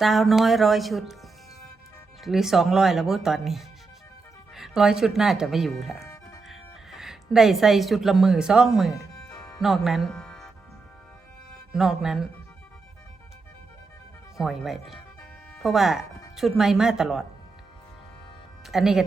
สาวน้อยร้อยชุด หรือสองร้อยแล้วบ่ตอนนี้ร้อยชุดน่าจะไม่อยู่แล้วได้ใส่ชุดละมือสองมือนอกนั้น นอกนั้นหอยไว้ เพราะว่าชุดใหม่มาตลอด อันนี้ก็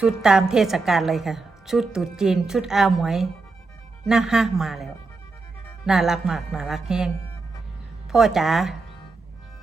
ชุดตามเทศกาลเลยค่ะ ชุดตรุษจีน ชุดอาหมวย หน้าห้ามาแล้ว น่ารักมาก น่ารักแห้งพ่อจ๋า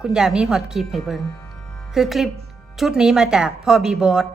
คุณยายมีฮอตคลิปให้เบิงคือคลิปชุดนี้มาจากพ่อบีบอส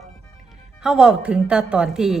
เขาบอกถึงตอนตอนที่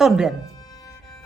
ต้นเดือน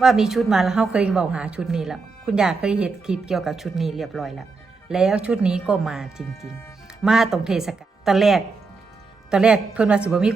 ว่ามีชุดมาแล้วเขาเคยบอกหาชุดนี้แล้วคุณยายเคยเห็นคลิปเกี่ยวกับชุดนี้เรียบร้อยแล้วแล้วชุดนี้ก็มาจริง ๆ มาตรงเทศกาลตอนแรก ตอนแรกเพิ่นว่าสิบ่มี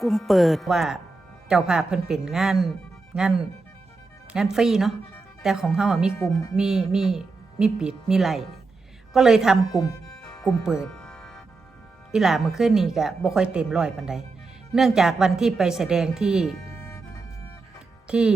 กลุ่มเปิดว่าเจ้าภาพเพิ่นเป็นงานงานงานฟรีเนาะแต่ของเฮาอะมีกลุ่มมีมี มีปิดมีไล่ก็เลยทำกลุ่มกลุ่มเปิดอีหลาเมื่อคืนนี้ก็บ่ค่อยเต็มร้อยปานใดเนื่องจากวันที่ไปแสดงที่ที่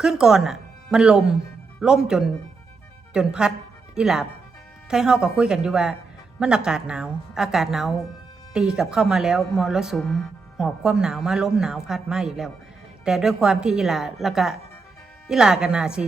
ขึ้นก่อนอะ มันลมล่มจนจนพัดอีหลาไทเฮาก็คุยกันอยู่ว่า มันอากาศหนาว อากาศหนาวตีกับเข้ามาแล้วมรสุมหอบความหนาวมาลมหนาวพัดมาอีกแล้ว แต่ด้วยความที่อีหลาแล้วก็ อีหลากันนาสิ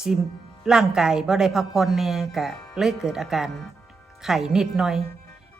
สิร่างกายบ่ได้พักผ่อนแน่ก็เลยเกิดอาการไข้นิดหน่อย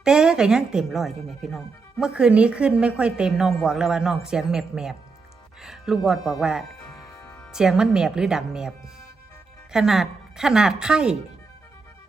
แต่ก็ยังเต็มร้อยอยู่แม่พี่น้อง เมื่อคืนนี้ขึ้นไม่ค่อยเต็มน้องบอกแล้วว่าน้องเสียงแมบแมบๆลุงออดบอกว่า เสียงมันแมบหรือดังแมบขนาดขนาดไข้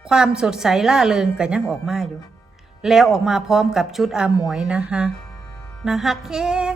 ความสดใสล่าเริงก็ยังออกมาอยู่ แล้วออกมาพร้อมกับชุดอาหมวยนะฮะนะฮักแห้ง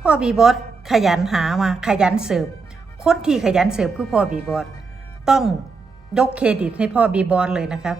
พ่อบีบอสขยันหามาขยันเสิร์ฟ คนที่ขยันเสิร์ฟคือพ่อบีบอสต้องยกเครดิตให้พ่อบีบอสเลยนะครับ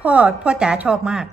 พ่อพ่อจ๋าชอบมาก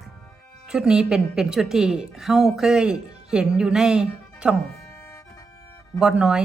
ชุดนี้เป็นเป็นชุดที่เฮาเคยเห็นอยู่ในช่องบอสน้อย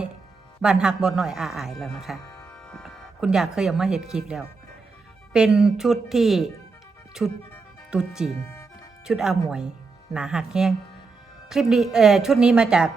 บ้านฮักบอสน้อยอาอายแล้วนะคะ คุณอยากเคยเอามาเห็ดคลิปแล้ว เป็นชุดที่ชุดตุดจีน ชุดอาหมวย หนาหักแห้งคลิปนี้เอ่อชุดนี้มาจาก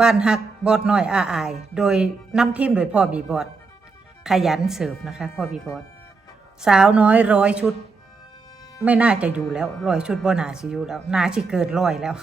บ้านฮักบอดน้อยอาอาย โดยนำทีมโดยพ่อบีบอดขยันเสิร์ฟนะคะ พ่อบีบอดสาวน้อยร้อยชุด ไม่น่าจะอยู่แล้วร้อยชุดบ่นาสิอยู่แล้วนาสิเกินร้อยแล้ว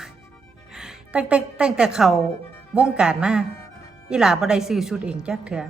ตั้งแต่ตั้งแต่เขาวงการมาอีหลาบ่ได้ซื้อชุดเองจักเถื่อ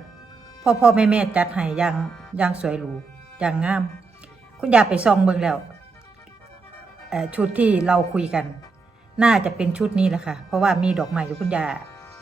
พ่อพ่อแม่แม่จัดให้อยังอยังสวยหรูอยังงาม คุณยายไปซองเบิ่งแล้วชุดที่เราคุยกัน น่าจะเป็นชุดนี้แหละค่ะ เพราะว่ามีดอกไม้อยู่คุณยา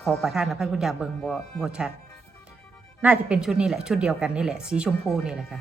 ขอประทานอภัยคุณยาเบิงบ่บ่ชัด น่าจะเป็นชุดนี้แหละ ชุดเดียวกันนี่แหละ สีชมพูนี่แหละค่ะ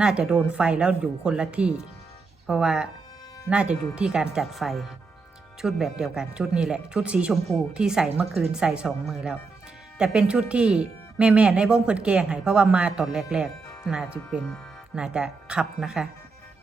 น่าจะโดนไฟแล้วอยู่คนละที่ เพราะว่าน่าจะอยู่ที่การจัดไฟ ชุดแบบเดียวกัน ชุดนี้แหละ ชุดสีชมพูที่ใส่เมื่อคืนใส่สองมือแล้ว แต่เป็นชุดที่แม่ๆในบ้องเพิ่นแกงให้เพราะว่ามาตอนแรกๆ น่าจะเป็นน่าจะขับนะคะ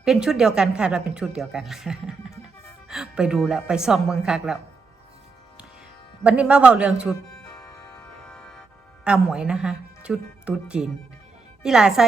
เป็นชุดเดียวกันค่ะเราเป็นชุดเดียวกัน ไปดูแล้ว ไปซองเมืองคักแล้ววันนี้มาเบาเรื่องชุดอาหมวยนะคะ ชุดตุ๊ดจีนอีหลาใส่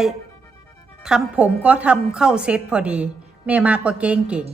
ทำผมก็ทำเข้าเซตพอดี แม่มาก็เก่งเก่ง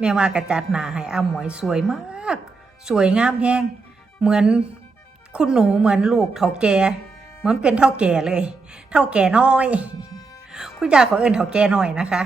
แม่มากระจัดหนาให้อาหมวยสวยมาก สวยงามแห้งเหมือนคุณหนูเหมือนลูกเท่าแก่เหมือนเป็นเท่าแก่เลย เท่าแก่น้อย คุณยายขอเอิ้นเท่าแก่น้อยนะคะ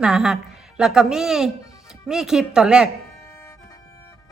หนะฮัก แล้วก็มี มีคลิปตอนแรก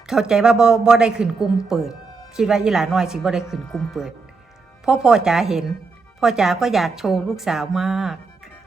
เข้าใจว่าบ่บ่ได้ขึ้นกลุ่มเปิด คิดว่าอีหลาน้อยสิบ่ได้ขึ้นกลุ่มเปิดพราะพ่อจ๋าเห็น พ่อจ๋าก็อยากโชว์ลูกสาวมาก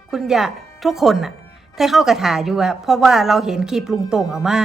คุณอยาทุกคนน่ะถ้าเข้ากระถาอยู่อะเพราะว่าเราเห็นคลิปลุงตงเอามา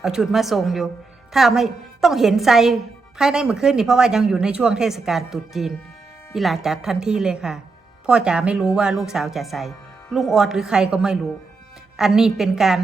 เอาชุดมาทรงอยู่ ถ้าไม่ต้องเห็นใส่ภายในเมื่อคืนนี่เพราะว่ายังอยู่ในช่วงเทศกาลตรุษจีนอีหลาจัดทันทีเลยค่ะ พ่อจ๋าไม่รู้ว่าลูกสาวจะใส่ลุงออดหรือใครก็ไม่รู้ อันนี้เป็นการ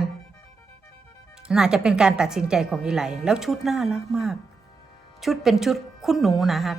น่าจะเป็นการตัดสินใจของอีไหลแล้วชุดน่ารักมาก ชุดเป็นชุดคุณหนูนะฮัก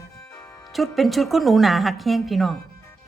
ชุดเป็นชุดคุณหนูหนาฮักแห้งพี่น้อง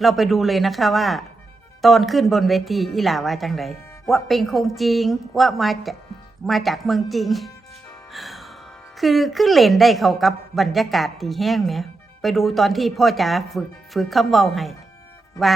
เราไปดูเลยนะคะว่า ตอนขึ้นบนเวทีอีหลาว่าจังไดว่าเป็นคงจริงว่ามาจากมาจากเมืองจริง คือขึ้นเลนได้เขากับบรรยากาศตีแห้งไหมไปดูตอนที่พ่อจ๋าฝึกฝึกคำเว้าให้ว่า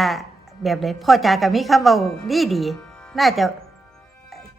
แบบไหนพ่อจ๋ากับมีคำเว้าดีดีน่าจะ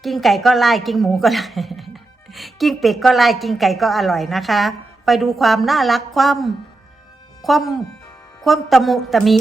กินไก่ก็ไล่กินหมูก็ไล่กินเป็ดก็ไล่กินไก่ก็อร่อยนะคะ ไปดูความน่ารักความความความตะมุตะมิ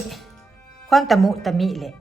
ความตะมุตะมิแหละ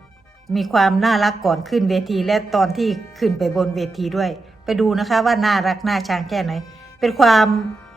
มีความน่ารักก่อนขึ้นเวทีและตอนที่ขึ้นไปบนเวทีด้วย ไปดูนะคะว่าน่ารักน่าชังแค่ไหน เป็นความ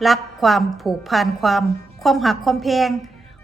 รักความผูกพันความความหักความแพง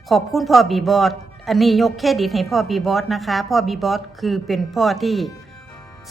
ขอบคุณพ่อบีบอสอันนี้ยกเครดิตให้พ่อบีบอสนะคะ พ่อบีบอสคือเป็นพ่อที่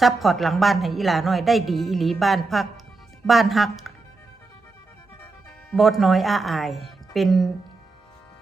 ซัพพอร์ตหลังบ้านให้อีหลาน้อยได้ดีอีหลีบ้านพัก บ้านฮักบอสน้อยอาอาย เป็น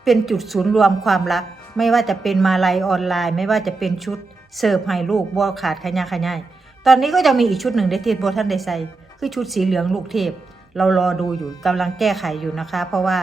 เป็นจุดศูนย์รวมความรัก ไม่ว่าจะเป็นมาลัยออนไลน์ ไม่ว่าจะเป็นชุดเสิร์ฟให้ลูกบัวขาดขยะขยายตอนนี้ก็จะมีอีกชุดหนึ่งได้ที่บัวท่านได้ใส่คือชุดสีเหลืองลูกเทพ เรารอดูอยู่กำลังแก้ไขอยู่นะคะ เพราะว่า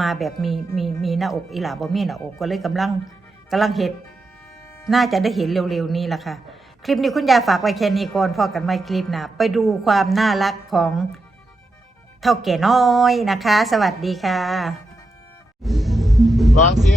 มาแบบมีมีมีหน้าอกอีหลาบ่มีหน้าอกก็เลยกำลังกำลังเห็ดน่าจะได้เห็นเร็วๆนี้ละค่ะ คลิปนี้คุณยายฝากไว้แค่นี้ก่อนพอกันไม่คลิปหนะไปดูความน่ารักของเท่าแก่น้อยนะคะ สวัสดีค่ะร้องสิ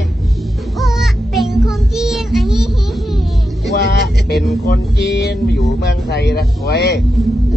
อ้วเป็นคนจีนอันนี้ฮิฮิว่าเป็นคนจีนอยู่เมืองไทยแล้วเว้ย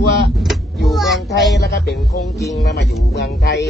ว่า อยู่เมืองไทยแล้วก็เป็นคงจริงแล้วมาอยู่เมืองไทย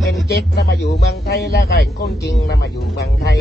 เป็นเจ๊กแล้วมาอยู่เมืองไทยแล้วก็เป็นคงจริงแล้วมาอยู่เมืองไทย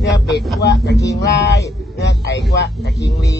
เนื้อเป็ดว่ากะคิงลายเนื้อไก่ว่ากะคิงลี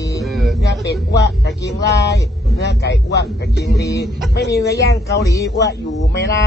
เนื้อเป็ดว่ากะคิงลาย เนื้อไก่ว่ากะคิงลีไม่มีเนื้อย่างเกาหลีว่าอยู่ไม่ได้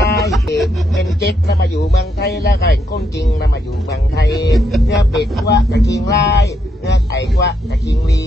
เป็นเจ๊กแล้วมาอยู่เมืองไทยแล้วก็เป็นจริงแล้วมาอยู่เมืองไทย เนื้อเป็ดว่ากะคิงลายเนื้อไก่ว่ากะคิงลี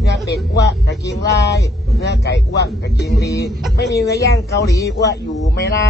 เนื้อเป็ดว่ากะคิงลายเนื้อไก่ว่ากะคิงลีไม่มีเนื้อย่างเกาหลีว่าอยู่ไม่ได้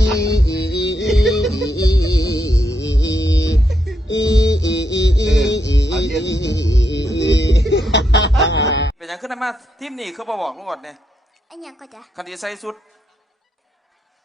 อีอีอีอีอีอีอีอีอีอีอีเป็น หยังขึ้นมาทีมนี่คือบ่บอกลุงอดเนี่ยอันยังก็จะคันที่ใส่สุด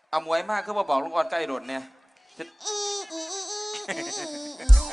เอามวยมากคือบ่บอกลุงอดใกล้โดดเนี่ยอีอีอีอีอี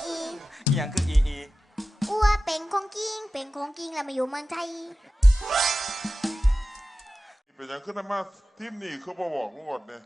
อีอหยังคืออีอีอ้วเป็นของจริงเป็นของจริงแล้วมาอยู่เมืองไทยเป็นหยังขึ้นมาทีมนี่เขาบอบอกลุงอดเนี่ย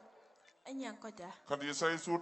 อันยังก็จะคดีใส่สุด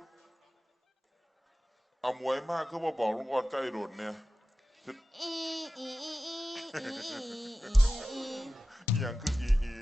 เอามวยมากเขาบอบอกลุงอดใกล้โดดเนี่ยอีอีอี อีอีอีอีอีหย่างคืออีอี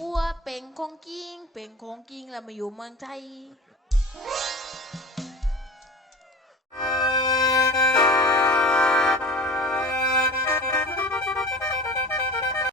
อ้วเป็นของกิ้งเป็นของกิ้งแล้วมาอยู่เมืองไทย